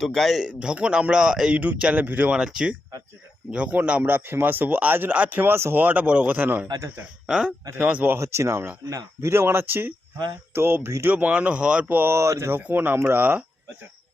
তো গাই যখন আমরা এই ইউটিউব চ্যানেলে ভিডিও বানাচ্ছি আচ্ছা আচ্ছা। যখন আমরা ফেমাস হব আজ আর ফেমাস হওয়াটা বড় কথা নয়। আচ্ছা হ্যাঁ। ফেমাস হচ্ছি না আমরা। ভিডিও বানাচ্ছি। হ্যাঁ। তো ভিডিও বানানো হওয়ার পর। যখন আমরা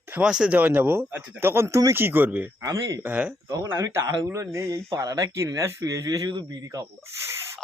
ফেমাসে যখন যাব। তখন তুমি কি করবে? আমি? হ্যাঁ। তখন আমি টাকাগুলো নেই এই পাড়াটা কিনে না শুয়ে শুয়ে শুধু বিড়ি খাব।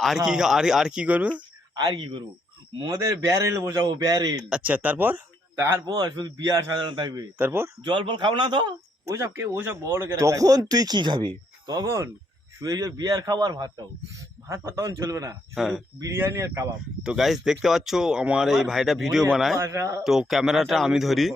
আর কি হ্যাঁ। আর আর কি করবে? আর কি করব? মদের ব্যারেল বসাবো ব্যারেল আচ্ছা তারপর? তারপর শুধু বিয়ার সাজানো থাকবে। তারপর? জল ফল খাও না তো? ওইসব কে ওইসব বড় লোকেরা তখন তুই কি খাবি? তখন শুয়ে শুয়ে বিয়ার আর ভাত ভাত ভাত তখন চলবে না। হ্যাঁ। বিরিয়ানি আর কাবাব। তো গাইস দেখতে পাচ্ছ আমার এই ভাইটা ভিডিও বানায়। তো ক্যামেরাটা আমি আমি ধরি।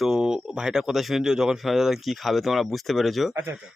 তো ভাইটা কথা শুনছো যখন কি খাবে তোমরা বুঝতে পেরেছ। আচ্ছা আচ্ছা।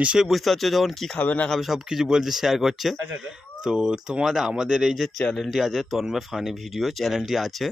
নিশ্চয়ই বুঝতে পারছ যখন কি খাবে না খাবে সব কিছু বলছে শেয়ার করছে। আচ্ছা আচ্ছা। তো তোমাদের আমাদের এই যে চ্যানেলটি আছে তন্ময় ফানি ভিডিও চ্যানেলটি আছে।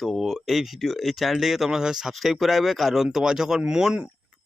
তো এই ভিডিও এই চ্যানেলটিকে তোমরা সাবস্ক্রাইব করে রাখবে। কারণ তোমার যখন মন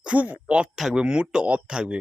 খুব অফ থাকবে মুডটা অফ থাকবে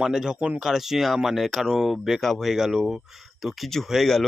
মানে যখন কারও মানে কারও ব্রেকআপ হয়ে গেল তো কিছু হয়ে গেল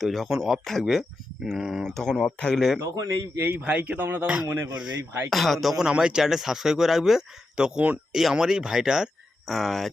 তো যখন অফ থাকবে তখন অফ থাকলে তখন এই এই ভাইকে তোমরা তখন মনে করবে এই ভাই হ্যাঁ তখন আমার এই চ্যানেলটা সাবস্ক্রাইব করে রাখবে তখন এই আমার এই ভাইটার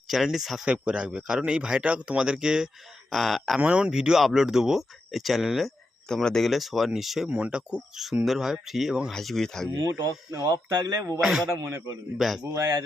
চ্যানেলটি সাবস্ক্রাইব করে রাখবে। কারণ এই ভাইটা তোমাদেরকে এমন এমন ভিডিও আপলোড দেবো এই চ্যানেলে তোমরা দেখলে সবার নিশ্চয়ই মনটা খুব সুন্দরভাবে ফ্রি এবং হাসি খুশি থাকবে। মুড অফ অফ থাকলে বুবাই কথা মনে করবে। ব্যাস।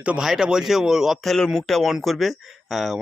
তো ভাইটা বলছে ওর অফ থাকলে ওর মুখটা অন করবে।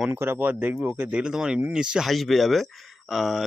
অন করার পর দেখবে ওকে দেখলে তোমার এমনি নিশ্চয়ই হাসি পেয়ে যাবে।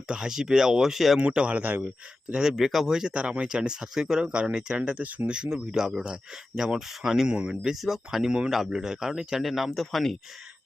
তো হাসি পেয়ে যাবে অবশ্যই মুডটা ভালো থাকবে। তো যাদের ব্রেকআপ হয়েছে তারা আমার এই চ্যানেল সাবস্ক্রাইব করবে কারণ এই চ্যানেলটাতে সুন্দর সুন্দর ভিডিও আপলোড হয়। যেমন ফানি মোমেন্ট বেশিরভাগ ফানি মুভমেন্ট আপলোড হয় কারণ এই চ্যানেলের নাম তো ফানি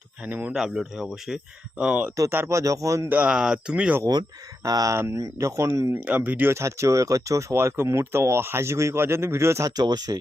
তো ফ্যানি মোডে আপলোড হয় অবশ্যই তো তারপর যখন আহ, তুমি যখন যখন ভিডিও ছাড়ছো এ করছ সবার মুড তো হাসি খুশি করার জন্য ভিডিও ছাড়ছো অবশ্যই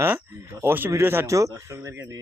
হ্যাঁ? অবশ্যই ভিডিও ছাড়ছো?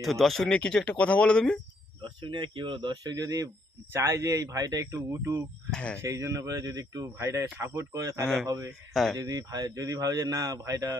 তো দর্শক নিয়ে কিছু একটা কথা বলো তুমি দর্শক নিয়ে কি বলব দর্শক যদি চায় যে এই ভাইটা একটু উঠুক হ্যাঁ। সেই জন্য করে যদি একটু ভাইটাকে সাপোর্ট করে তাহলে হ্যাঁ, হবে। হ্যাঁ। যদি ভাই যদি ভাবে যে না ভাইটা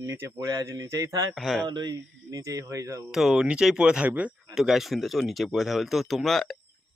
নিচে পড়ে আছে নিচেই থাক। তাহলে ওই নিচেই হয়ে যাব। তো নিচেই পড়ে থাকবে। তো গাই শুনতে চাও নিচে পড়ে থাকবে। তো তোমরা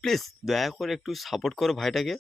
প্লিজ দয়া করে একটু সাপোর্ট করো ভাইটাকে।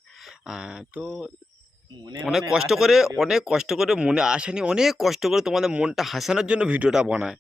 তো অনেক কষ্ট করে অনেক কষ্ট করে মনে আসেনি অনেক কষ্ট করে তোমাদের মনটা হাসানোর জন্য ভিডিওটা বানায়।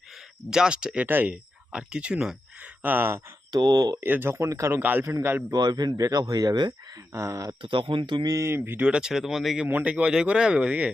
জাস্ট এটাই আর কিছু নয়। আহ, তো এ যখন কারও গার্লফ্রেন্ড গার্ল বয়ফ্রেন্ড ব্রেকআপ হয়ে যাবে তো তখন তুমি ভিডিওটা ছেড়ে তোমাদেরকে মনটা কি অজয় করে যাবে ওদিকে?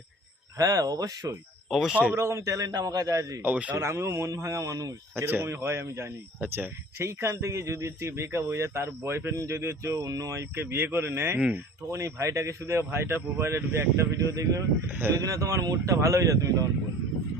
হ্যাঁ অবশ্যই। সব অবশ্যই রকম ট্যালেন্ট আমার কাছে আছে। অবশ্যই। কারণ আমিও মন ভাঙা মানুষ আচ্ছা। এরকমই হয় আমি জানি। আচ্ছা। সেইখান থেকে যদি হচ্ছে ব্রেকআপ হয়ে যায় তার বয়ফ্রেন্ড যদি হচ্ছে অন্য ওয়াইফকে বিয়ে করে নেয় তখন এই ভাইটাকে শুধু ভাইটা প্রোফাইলে ঢুকে একটা ভিডিও দেখবে। হ্যাঁ। যদি না তোমার মুডটা ভালো হয়ে যায় তুমি তখন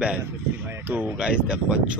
ব্যাস। তো গাইজ দেখতে পাচ্ছ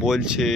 বলছে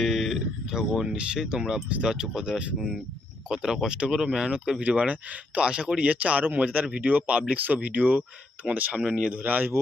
যখন নিশ্চয়ই তোমরা বুঝতে পারছ কতটা শুন- কতটা কষ্ট করে মেহনত করে ভিডিও বানায়। তো আশা করি এর চেয়ে আরও মজাদার ভিডিও পাবলিক শো ভিডিও তোমাদের সামনে নিয়ে ধরে আসব।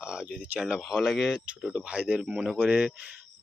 আর যদি চ্যানেলটা ভালো লাগে ছোটো ছোটো ভাইদের মনে করে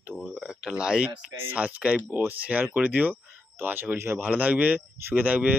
তো একটা লাইক সাবস্ক্রাইব ও শেয়ার করে দিও। তো আশা করি সবাই ভালো থাকবে সুখে থাকবে।